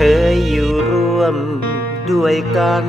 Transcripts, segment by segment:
เธออยู่รวมด้วยกัน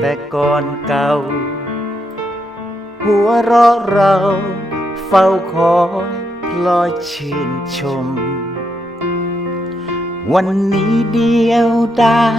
แต่ก่อนเก่า หัวเราะเราเฝ้าคอพลอยชื่นชม วันนี้เดียวได้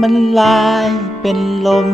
มันลายเป็นลม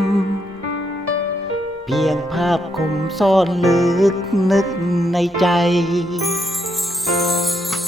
เพียงภาพคมซ่อนลึกนึกในใจ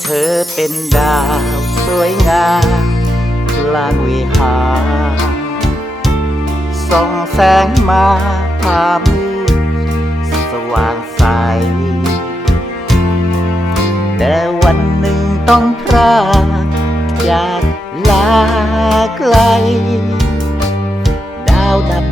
ธอเป็นดาวสวยงามกลางวิหารส่องแสงมาพามืดสว่างใส แต่วันหนึ่งต้องพรากจากลาไกล ดาวดับ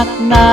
นักหนา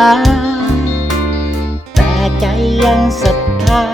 แต่ใจยังศรัทธา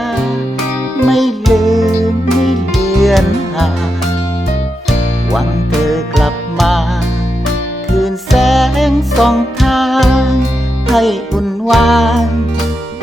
ไม่ลืมไม่เลือนหา หวังเธอกลับมา คืนแสงส่องทาง ให้อุ่นวาน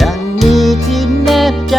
ดังมีที่แนบใจ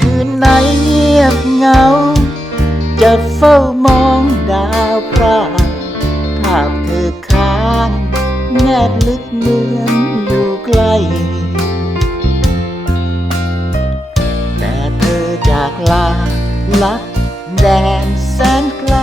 คืนไหนเงียบเหงา จะเฝ้ามอง บลึกเหมือนอยู่ใกล้ แต่เธอจากลาลักแดนแสนไกล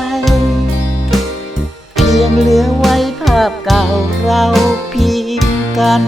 เพียงเหลือไว้ภาพเก่าเราเพียงกัน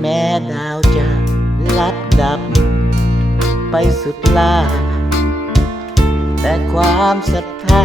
แม้ดาวจะลัดดับ ไปสุดลา แต่ความศรัทธา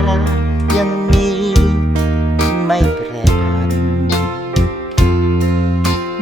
ยังมีไม่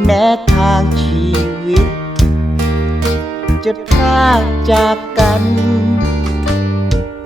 แม้ทางชีวิต จะพลากจากกัน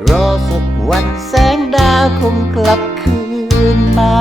รอสักวันแสงดาวคงกลับคืนมา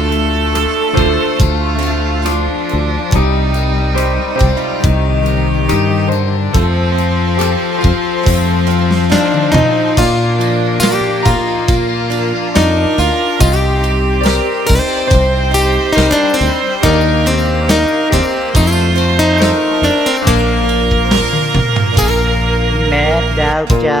าวจะ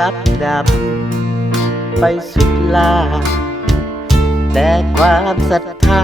ลับดับ ไปสุดลา แต่ความศรัทธา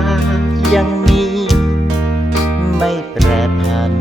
ยังมี ไม่แปรผัน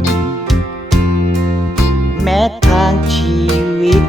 แม้ทางชีวิต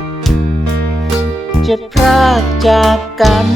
จะพรากจากกัน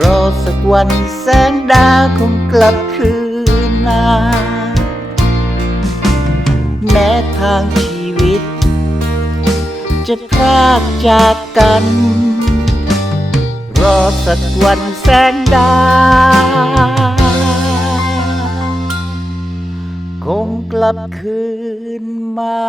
รอสักวันแสงดาวคงกลับคืนมาแม้ทางชี จะพรากจากกัน รอสักวันแสงดาวคงกลับคืนมา